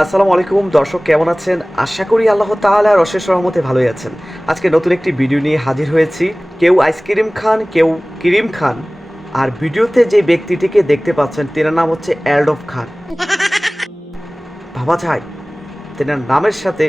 আসসালামু আলাইকুম, দর্শক কেমন আছেন? আশা করি আল্লাহ তাআলার অশেষ রহমতে ভালোই আছেন। আজকে নতুন একটি ভিডিও নিয়ে হাজির হয়েছি। কেউ আইসক্রিম খান, কেউ ক্রিম খান। আর ভিডিওতে যে ব্যক্তিটিকে দেখতে পাচ্ছেন, তেনার নাম হচ্ছে অ্যালডফ খান। ভাবা যায়, তেনার নামের সাথে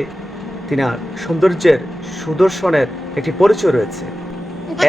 তিনার সৌন্দর্যের সুদর্শনের একটি পরিচয় রয়েছে।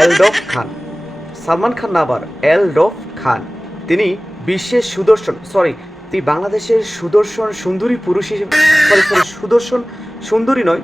এলডফ খান। সালমান খান না আবার এলডফ খান। তিনি বিশ্বের সুদর্শন সরি তিনি বাংলাদেশের সুদর্শন সুন্দরী পুরুষ হিসেবে সুদর্শন সুন্দরী নয়,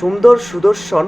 সুন্দর সুদর্শন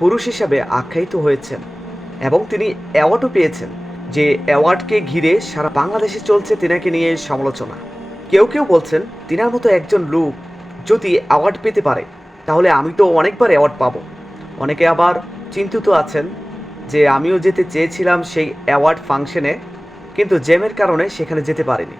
পুরুষ হিসাবে আখ্যায়িত হয়েছেন এবং তিনি অ্যাওয়ার্ডও পেয়েছেন, যে অ্যাওয়ার্ডকে ঘিরে সারা বাংলাদেশে চলছে তিনাকে নিয়ে সমালোচনা। কেউ কেউ বলছেন, তিনার মতো একজন লোক যদি অ্যাওয়ার্ড পেতে পারে, তাহলে আমি তো অনেকবার অ্যাওয়ার্ড পাবো। অনেকে আবার চিন্তিত আছেন যে, আমিও যেতে চেয়েছিলাম সেই অ্যাওয়ার্ড ফাংশনে কিন্তু জ্যামের কারণে সেখানে যেতে পারিনি।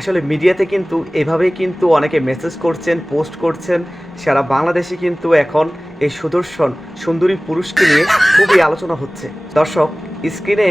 আসলে মিডিয়াতে কিন্তু এভাবেই কিন্তু অনেকে মেসেজ করছেন পোস্ট করছেন। সারা বাংলাদেশে কিন্তু এখন এই সুদর্শন সুন্দরী পুরুষকে নিয়ে খুবই আলোচনা হচ্ছে। দর্শক স্ক্রিনে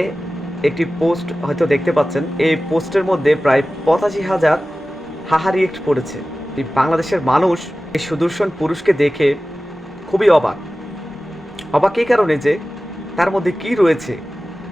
একটি পোস্ট হয়তো দেখতে পাচ্ছেন। এই পোস্টের মধ্যে প্রায় পঁচাশি হাজার হাহা রিয়েক্ট পড়েছে এই বাংলাদেশের মানুষ এই সুদর্শন পুরুষকে দেখে খুবই অবাক। অবাক এই কারণে যে তার মধ্যে কি রয়েছে?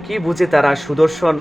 কি বুঝে তারা সুদর্শন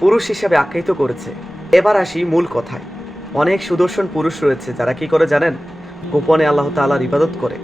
পুরুষ হিসাবে আখ্যায়িত করেছে? এবার আসি মূল কথায়। অনেক সুদর্শন পুরুষ রয়েছে যারা কি করে জানেন? গোপনে আল্লাহ তাআলার ইবাদত করে।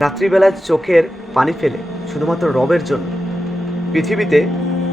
রাত্রিবেলায় চোখের পানি ফেলে শুধুমাত্র রবের জন্য। পৃথিবীতে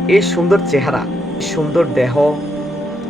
এই সুন্দর চেহারা সুন্দর দেহ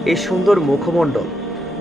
এই সুন্দর মুখমণ্ডল,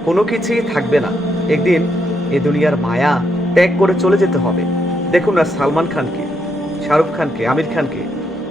কোনো কিছুই থাকবে না। একদিন এ দুনিয়ার মায়া ত্যাগ করে চলে যেতে হবে। দেখুন না সালমান খানকে, শাহরুখ খানকে, আমির খানকে।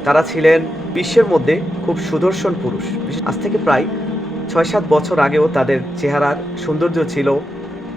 তারা ছিলেন বিশ্বের মধ্যে খুব সুদর্শন পুরুষ। আজ থেকে প্রায় ছয় সাত বছর আগেও তাদের চেহারার সৌন্দর্য ছিল।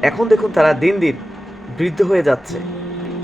এখন দেখুন তারা দিন দিন বৃদ্ধ হয়ে যাচ্ছে।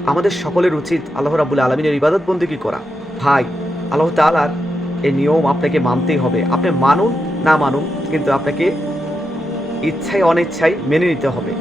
আমাদের সকলের উচিত আল্লাহ রাবুল আলমিনের ইবাদত বন্দিকি করা। ভাই, আল্লাহ তালার এই নিয়ম আপনাকে মানতেই হবে। আপনি মানুন, না মানুন, কিন্তু আপনাকে ইচ্ছায়, অনিচ্ছায় মেনে নিতে হবে।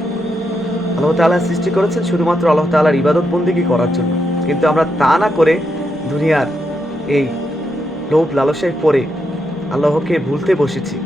আল্লাহ তাআলা সৃষ্টি করেছেন শুধুমাত্র আল্লাহ তাআলার ইবাদত বন্দিগি করার জন্য। কিন্তু আমরা তা না করে দুনিয়ার এই লোভ লালসায় পড়ে আল্লাহকে ভুলতে বসেছি।